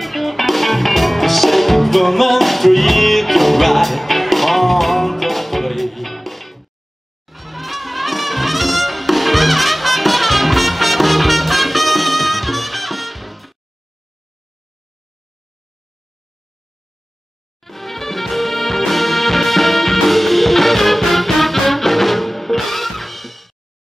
Save a month for you to ride.